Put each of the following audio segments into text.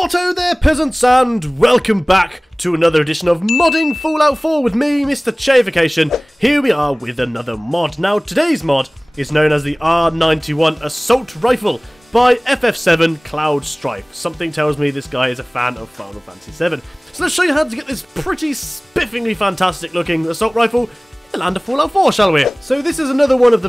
Whatto there, peasants, and welcome back to another edition of Modding Fallout 4 with me, Mr. Chayification. Here we are with another mod. Now, today's mod is known as the R91 Assault Rifle by FF7 Cloud Strife. Something tells me this guy is a fan of Final Fantasy 7. So let's show you how to get this pretty spiffingly fantastic looking assault rifle in the land of Fallout 4, shall we? So this is another one of the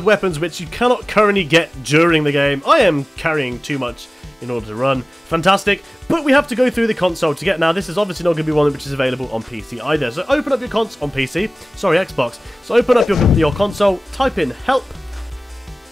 weapons which you cannot currently get during the game. I am carrying too much in order to run. Fantastic. But we have to go through the console to get now. This is obviously not going to be one which is available on PC either. So open up your cons on PC. Sorry, Xbox. So open up your, your console, type in help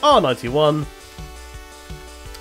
R91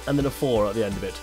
and then a 4 at the end of it.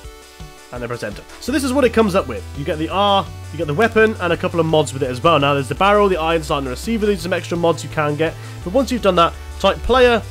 And then press enter. So this is what it comes up with. You get the R, you get the weapon, and a couple of mods with it as well. Now there's the barrel, the iron sight, and the receiver. These are some extra mods you can get. But once you've done that, type player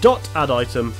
dot add item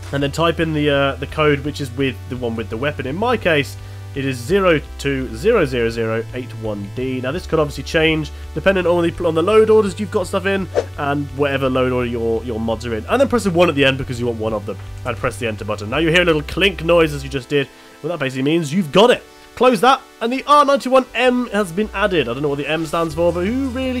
and then type in the uh, the code which is with the one with the weapon. In my case, it is 02000081D. Now this could obviously change depending on the on the load orders you've got stuff in and whatever load order your your mods are in. And then press the one at the end because you want one of them and press the enter button. Now you hear a little clink noise as you just did. Well that basically means you've got it. Close that and the R91M has been added. I don't know what the M stands for, but who really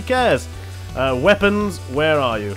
cares? Uh, weapons, where are you?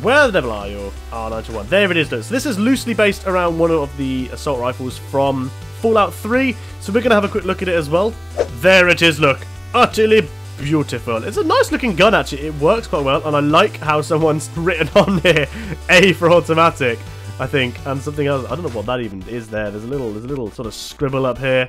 Where the devil are you? R91. There it is, though. So this is loosely based around one of the assault rifles from Fallout 3. So we're going to have a quick look at it as well. There it is, look. Utterly beautiful. It's a nice looking gun, actually. It works quite well. And I like how someone's written on here A for automatic, I think. And something else. I don't know what that even is there. There's a little, there's a little sort of scribble up here.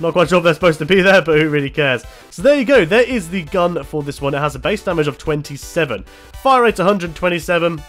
Not quite sure if they're supposed to be there, but who really cares? So there you go. There is the gun for this one. It has a base damage of 27, fire rate 127,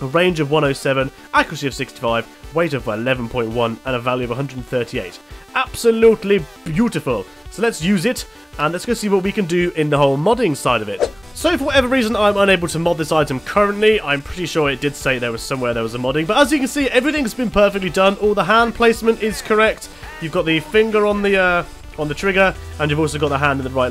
a range of 107, accuracy of 65, weight of 11.1, and a value of 138. Absolutely beautiful. So let's use it, and let's go see what we can do in the whole modding side of it. So for whatever reason I'm unable to mod this item currently, I'm pretty sure it did say there was somewhere there was a modding, but as you can see everything's been perfectly done, all the hand placement is correct, You've got the finger on the uh, on the trigger, and you've also got the hand in the right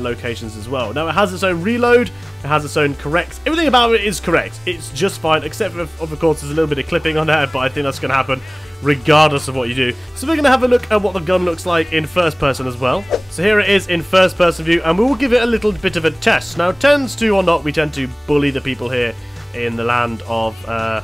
locations as well. Now, it has its own reload, it has its own correct. Everything about it is correct. It's just fine, except for, of course, there's a little bit of clipping on there, but I think that's going to happen regardless of what you do. So we're going to have a look at what the gun looks like in first person as well. So here it is in first person view, and we will give it a little bit of a test. Now, tends to or not, we tend to bully the people here in the land of uh,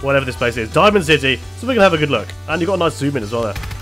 whatever this place is, Diamond City. So we're going to have a good look. And you've got a nice zoom in as well there.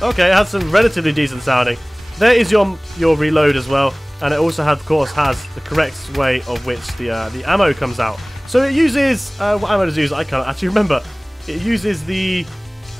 Okay, it has some relatively decent sounding. There is your your reload as well, and it also, has, of course, has the correct way of which the uh, the ammo comes out. So it uses uh, what ammo does it use? I can't actually remember. It uses the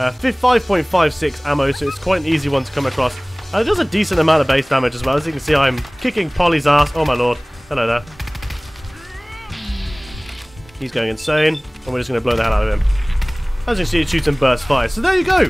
uh, 5.56 ammo, so it's quite an easy one to come across. And it does a decent amount of base damage as well. As you can see, I'm kicking Polly's ass. Oh my lord! Hello there. He's going insane, and we're just going to blow the hell out of him. As you can see, it shoots and burst fire. So there you go.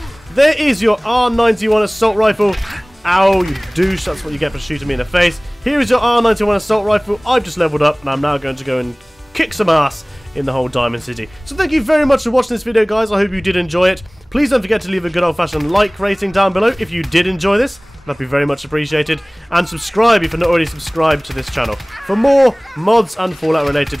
There is your R91 assault rifle. Ow, you douche. That's what you get for shooting me in the face. Here is your R91 assault rifle. I've just leveled up, and I'm now going to go and kick some ass in the whole Diamond City. So thank you very much for watching this video, guys. I hope you did enjoy it. Please don't forget to leave a good old-fashioned like rating down below if you did enjoy this. That'd be very much appreciated. And subscribe if you're not already subscribed to this channel for more mods and Fallout-related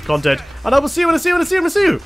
content. And I will see you when I see you when I see you when I see you.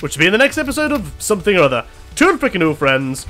Which will be in the next episode of something or other. Tune freaking new friends.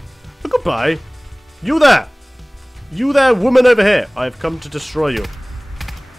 Goodbye. You there! You there, woman over here! I have come to destroy you.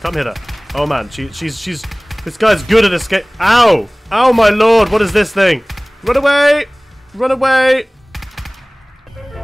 Come hither. Oh man, she, she's, she's, this guy's good at escape. Ow! Ow, my lord, what is this thing? Run away! Run away!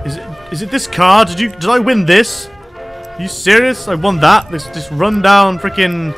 Is it, is it this car? Did you, did I win this? Are you serious? I won that? This, this rundown freaking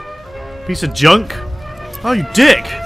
piece of junk? Oh, you dick!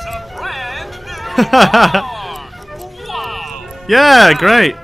yeah, great.